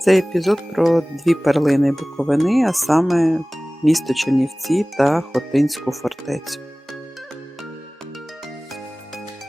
Цей епізод про дві перлини Буковини, а саме місто Чернівці та Хотинську фортецю.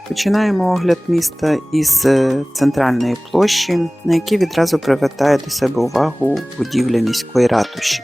Починаємо огляд міста із е, центральної площі, на якій відразу привертає до себе увагу будівля міської ратуші.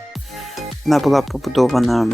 Вона була побудована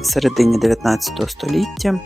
в середині 19 століття.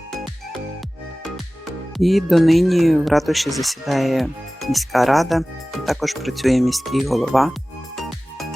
І донині в ратуші засідає міська рада, також працює міський голова.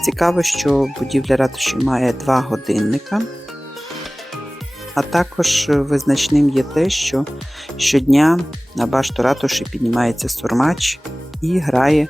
Цікаво, що будівля ратуші має два годинника, а також визначним є те, що щодня на башту ратуші піднімається сурмач і грає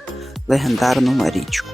легендарну Марічку.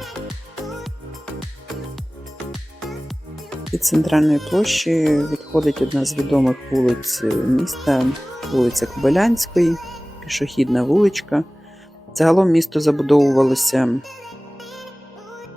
Від центральної площі відходить одна з відомих вулиць міста, вулиця Кобилянської, пішохідна вуличка. Загалом місто забудовувалося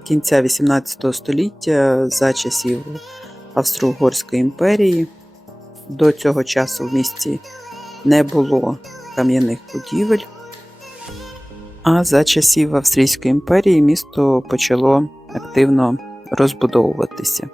кінця 18 століття за часів Австро-Угорської імперії. До цього часу в місті не було кам'яних будівель. А за часів Австрійської імперії місто почало активно розбудовуватися.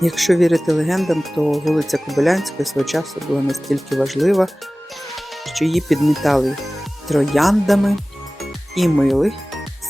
Якщо вірити легендам, то вулиця Кобилянської свого часу була настільки важлива, що її підмітали трояндами і мили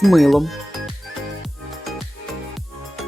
з милом.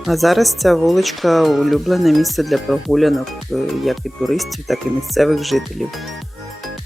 А зараз ця вуличка улюблене місце для прогулянок е, як і туристів, так і місцевих жителів.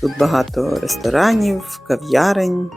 Тут багато ресторанів, кав'ярень,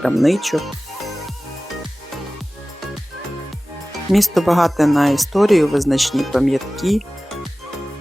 крамничок. Місто багате на історію, визначні пам'ятки,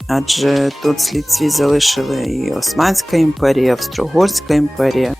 адже тут слід свій залишили і Османська імперія, і Австро-Угорська імперія.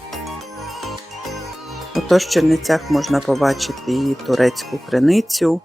Отож, в Чернівцях можна побачити і турецьку криницю,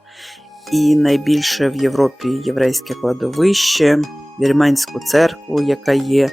і найбільше в Європі єврейське кладовище, вірменську церкву, яка є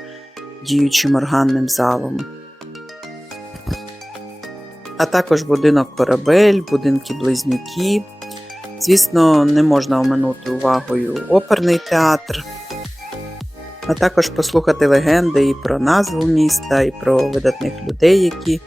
діючим органним залом. А також будинок корабель, будинки близнюки. Звісно, не можна оминути увагою оперний театр, а також послухати легенди і про назву міста, і про видатних людей, які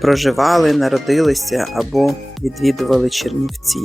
проживали, народилися або відвідували Чернівці.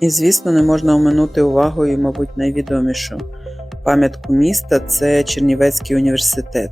І, звісно, не можна оминути увагою, мабуть, найвідомішу пам'ятку міста це Чернівецький університет.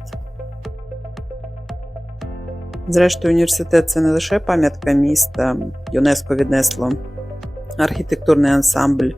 Зрештою, університет це не лише пам'ятка міста. ЮНЕСКО віднесло архітектурний ансамбль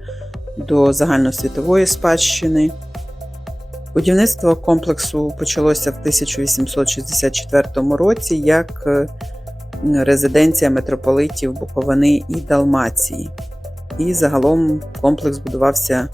до загальносвітової спадщини. Будівництво комплексу почалося в 1864 році як резиденція митрополитів Буковини і Далмації. І загалом комплекс будувався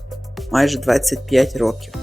майже 25 років.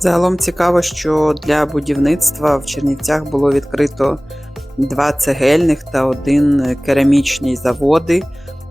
Загалом цікаво, що для будівництва в Чернівцях було відкрито два цегельних та один керамічний заводи,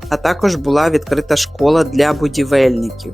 а також була відкрита школа для будівельників.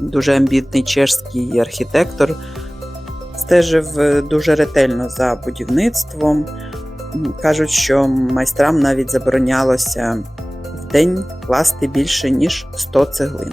Дуже амбітний чешський архітектор стежив дуже ретельно за будівництвом. Кажуть, що майстрам навіть заборонялося в день класти більше, ніж 100 цеглин.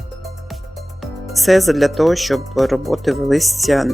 Все для того, щоб роботи велися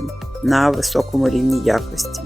на високому рівні якості.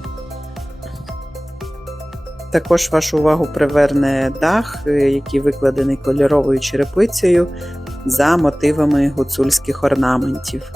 Також вашу увагу приверне дах, який викладений кольоровою черепицею за мотивами гуцульських орнаментів.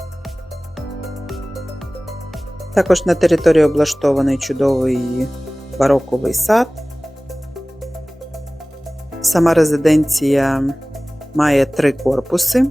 Також на території облаштований чудовий бароковий сад. Сама резиденція має три корпуси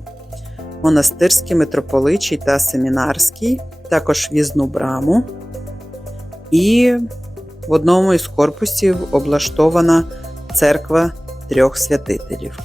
монастирський, митрополичий та семінарський, також в'їзну браму. І в одному із корпусів облаштована церква трьох святителів.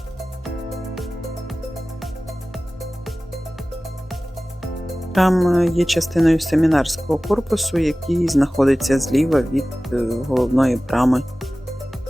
Храм є частиною семінарського корпусу, який знаходиться зліва від е, головної брами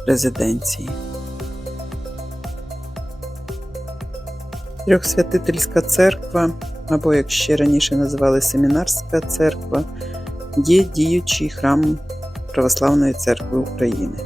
резиденції. Трьохсвятительська церква, або, як ще раніше називали Семінарська церква, є діючий храм Православної церкви України.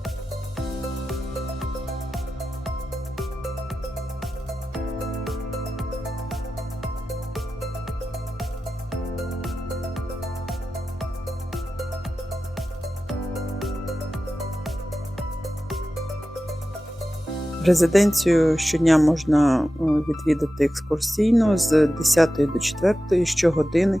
Резиденцію щодня можна е, відвідати екскурсійно з 10 до 4 щогодини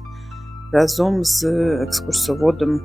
разом з екскурсоводом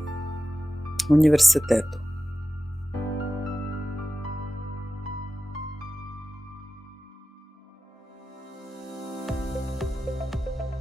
університету.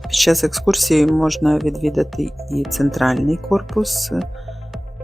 Під час екскурсії можна відвідати і центральний корпус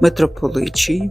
митрополичий,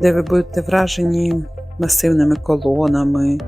де ви будете вражені масивними колонами,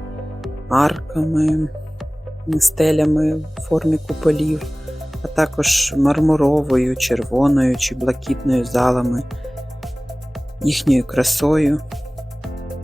арками, стелями в формі куполів, а також мармуровою, червоною чи блакитною залами, їхньою красою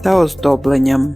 та оздобленням.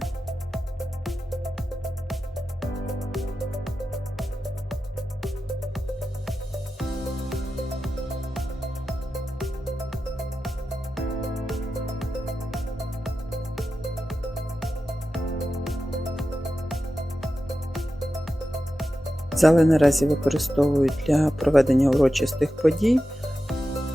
Зали наразі використовують для проведення урочистих подій.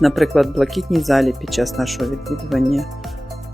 Наприклад, в блакитній залі під час нашого відвідування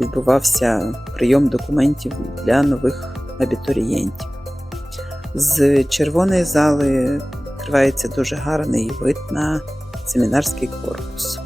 відбувався прийом документів для нових абітурієнтів. З червоної зали відкривається дуже гарний вид на семінарський корпус.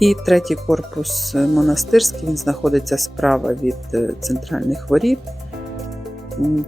І третій корпус монастирський, він знаходиться справа від е, центральних воріт.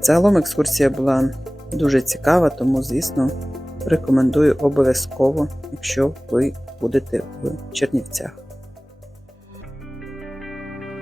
Загалом екскурсія була дуже цікава, тому, звісно, рекомендую обов'язково, якщо ви будете в Чернівцях.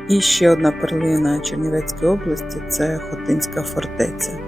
І ще одна перлина Чернівецької області це Хотинська фортеця.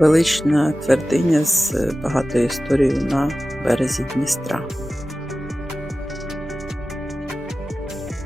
Велична твердиня з багатою історією на березі Дністра.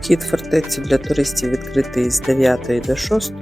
Вхід в фортецю для туристів відкритий з 9 до 6,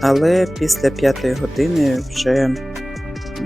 але після 5 години вже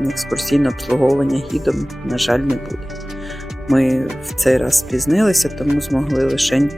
екскурсійне обслуговування гідом, на жаль, не буде. Ми в цей раз спізнилися, тому змогли лише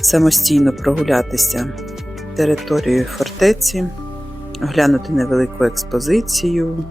самостійно прогулятися територією фортеці оглянути невелику експозицію,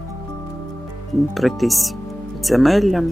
пройтись підземеллям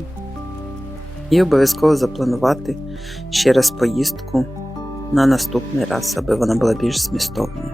і обов'язково запланувати ще раз поїздку на наступний раз, аби вона була більш змістовною.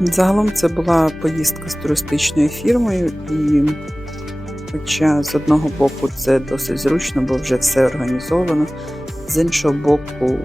Загалом це була поїздка з туристичною фірмою, і хоча з одного боку це досить зручно, бо вже все організовано, з іншого боку,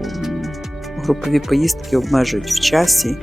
групові поїздки обмежують в часі,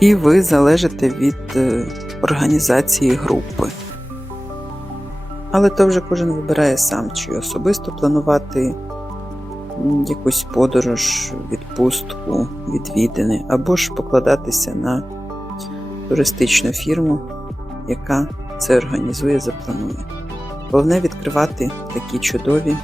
і ви залежите від е, організації групи. Але то вже кожен вибирає сам, чи особисто планувати якусь подорож, відпустку, відвідини, або ж покладатися на туристичну фірму, яка це організує, запланує. Головне відкривати такі чудові,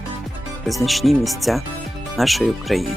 визначні місця нашої України.